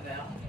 about.